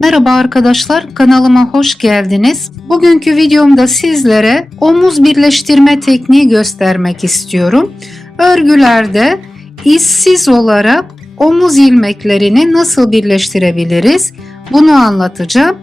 Merhaba arkadaşlar, kanalıma hoş geldiniz. Bugünkü videomda sizlere omuz birleştirme tekniği göstermek istiyorum. Örgülerde izsiz olarak omuz ilmeklerini nasıl birleştirebiliriz? Bunu anlatacağım.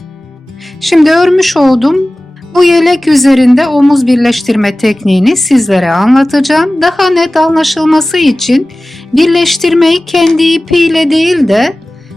Şimdi örmüş olduğum bu yelek üzerinde omuz birleştirme tekniğini sizlere anlatacağım. Daha net anlaşılması için birleştirmeyi kendi ipiyle değil de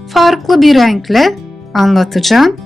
farklı bir renkle anlatacağım.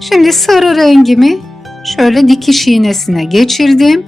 Şimdi sarı rengimi şöyle dikiş iğnesine geçirdim.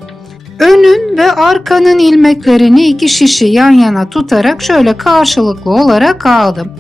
Önün ve arkanın ilmeklerini iki şişi yan yana tutarak şöyle karşılıklı olarak aldım.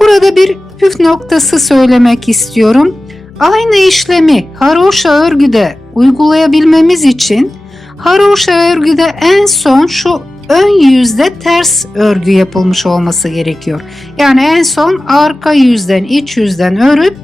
Burada bir püf noktası söylemek istiyorum. Aynı işlemi haroşa örgüde uygulayabilmemiz için haroşa örgüde en son şu ön yüzde ters örgü yapılmış olması gerekiyor. Yani en son arka yüzden iç yüzden örüp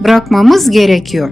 bırakmamız gerekiyor.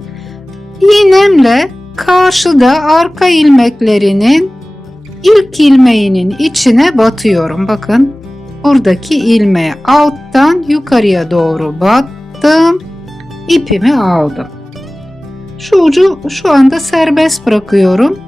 İğnemle karşıda arka ilmeklerinin ilk ilmeğinin içine batıyorum. Bakın buradaki ilmeğe alttan yukarıya doğru battım. ipimi aldım. Şu ucu şu anda serbest bırakıyorum.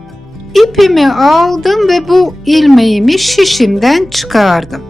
İpimi aldım ve bu ilmeğimi şişimden çıkardım.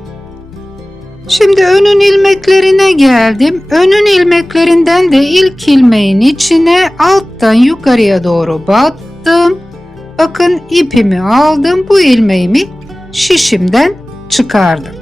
Şimdi önün ilmeklerine geldim. Önün ilmeklerinden de ilk ilmeğin içine alttan yukarıya doğru battım. Bakın ipimi aldım. Bu ilmeğimi şişimden çıkardım.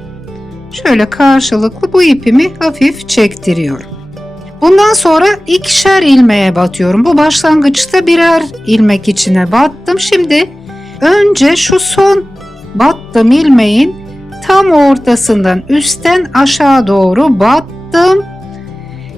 Şöyle karşılıklı bu ipimi hafif çektiriyorum. Bundan sonra ikişer ilmeğe batıyorum. Bu başlangıçta birer ilmek içine battım. Şimdi önce şu son battım ilmeğin tam ortasından üstten aşağı doğru battım.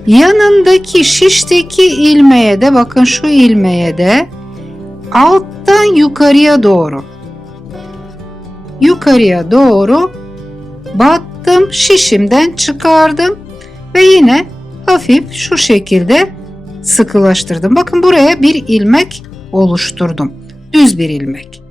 Yanındaki şişteki ilmeğe de bakın şu ilmeğe de alttan yukarıya doğru yukarıya doğru battım şişimden çıkardım ve yine hafif şu şekilde sıkılaştırdım. Bakın buraya bir ilmek oluşturdum. Düz bir ilmek.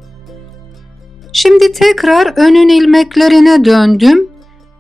Şimdi tekrar önün ilmeklerine döndüm.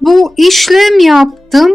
Bu işlem yaptım.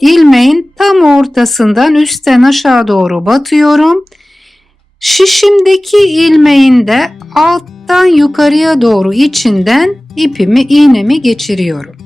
İlmeğin tam ortasından üstten aşağı doğru batıyorum. Şişimdeki ilmeğin de alttan yukarıya doğru içinden ipimi iğnemi geçiriyorum.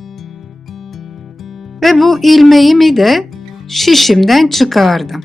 Ve bu ilmeğimi de şişimden çıkardım.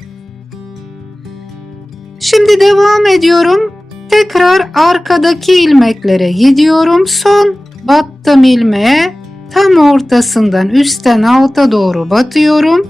Şimdi devam ediyorum. Tekrar arkadaki ilmeklere gidiyorum. Son battım ilmeğe tam ortasından üstten alta doğru batıyorum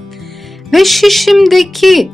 ve şişimdeki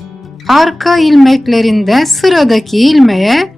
arka ilmeklerinden sıradaki ilmeğe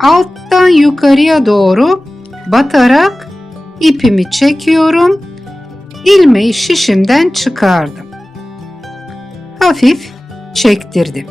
alttan yukarıya doğru batarak ipimi çekiyorum. İlmeği şişimden çıkardım. Hafif çektirdim.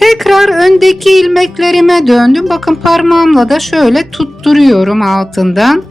Tekrar öndeki ilmeklerime döndüm. Bakın parmağımla da şöyle tutturuyorum altından.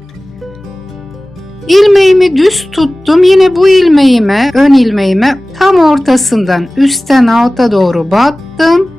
İlmeğimi düz tuttum. Yine bu ilmeğime, ön ilmeğime tam ortasından üstten alta doğru battım.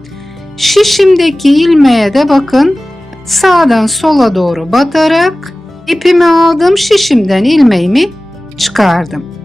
Şişimdeki ilmeğe de bakın sağdan sola doğru batarak ipimi aldım. Şişimden ilmeğimi çıkardım.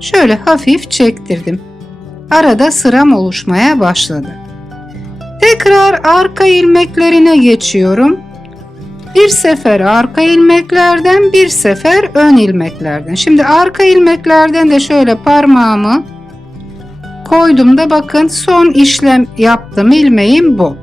Şöyle hafif çektirdim arada sıram oluşmaya başladı. Tekrar arka ilmeklerine geçiyorum. Bir sefer arka ilmeklerden, bir sefer ön ilmeklerden. Şimdi arka ilmeklerden de şöyle parmağımı koydum da bakın son işlem yaptım ilmeğim bu.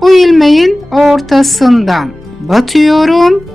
Bu ilmeğin ortasından batıyorum.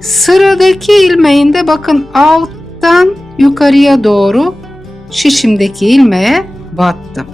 Sıradaki ilmeğin de bakın alttan yukarıya doğru şişimdeki ilmeğe battım.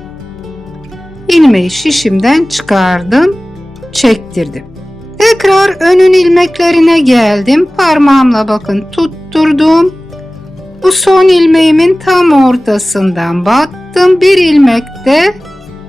İlmeği şişimden çıkardım, çektirdim. Tekrar önün ilmeklerine geldim. Parmağımla bakın tutturdum. Bu son ilmeğimin tam ortasından battım. Bir ilmek de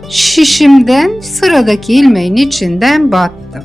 şişimden sıradaki ilmeğin içinden battım.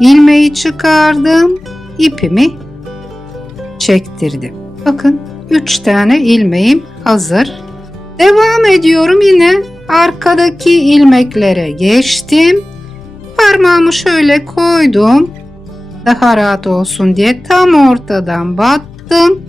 İlmeği çıkardım. ipimi çektirdim. Bakın 3 tane ilmeğim hazır. Devam ediyorum yine arkadaki ilmeklere geçtim. Parmağımı şöyle koydum. Daha rahat olsun diye tam ortadan battım.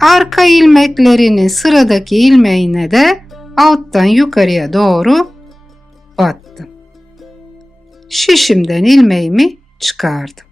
Arka ilmeklerinin sıradaki ilmeğine de alttan yukarıya doğru battım. Şişimden ilmeğimi çıkardım.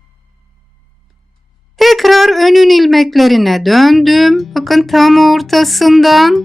Tekrar önün ilmeklerine döndüm. Bakın tam ortasından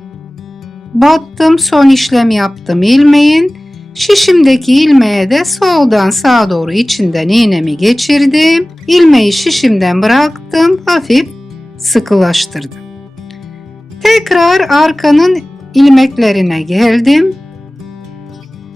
battım. Son işlem yaptım ilmeğin. Şişimdeki ilmeğe de soldan sağa doğru içinden iğnemi geçirdim. İlmeği şişimden bıraktım. Hafif sıkılaştırdım. Tekrar arkanın ilmeklerine geldim.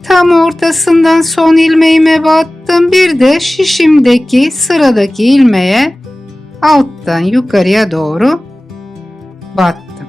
Tam ortasından son ilmeğime battım. Bir de şişimdeki sıradaki ilmeğe alttan yukarıya doğru battım.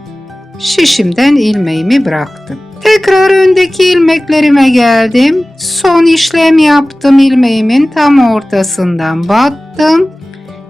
Şişimden ilmeğimi bıraktım. Tekrar öndeki ilmeklerime geldim. Son işlem yaptım ilmeğimin tam ortasından battım.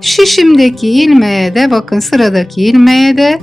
Şişimdeki ilmeğe de bakın sıradaki ilmeğe de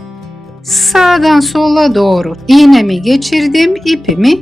sağdan sola doğru iğnemi geçirdim, ipimi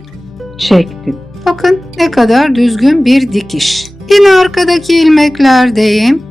çektim. Bakın ne kadar düzgün bir dikiş. Yine arkadaki ilmeklerdeyim.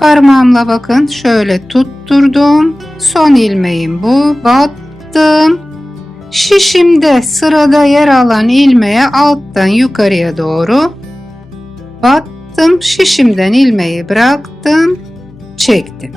Parmağımla bakın şöyle tutturdum. Son ilmeğim bu. Battım. Şişimde sırada yer alan ilmeğe alttan yukarıya doğru battım. Şişimden ilmeği bıraktım. Çektim.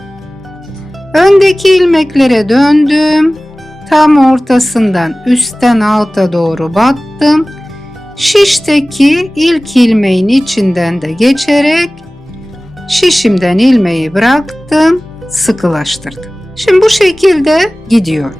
Öndeki ilmeklere döndüm. Tam ortasından üstten alta doğru battım. Şişteki ilk ilmeğin içinden de geçerek şişimden ilmeği bıraktım, sıkılaştırdım. Şimdi bu şekilde gidiyor.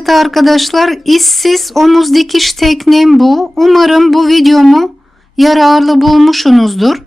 Evet arkadaşlar işsiz omuz dikiş tekniğim bu. Umarım bu videomu yararlı bulmuşsunuzdur.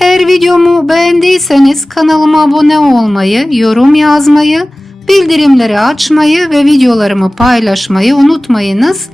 Eğer videomu beğendiyseniz kanalıma abone olmayı, yorum yazmayı, bildirimleri açmayı ve videolarımı paylaşmayı unutmayınız.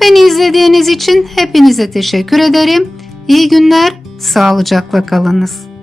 Beni izlediğiniz için hepinize teşekkür ederim. İyi günler, sağlıcakla kalınız.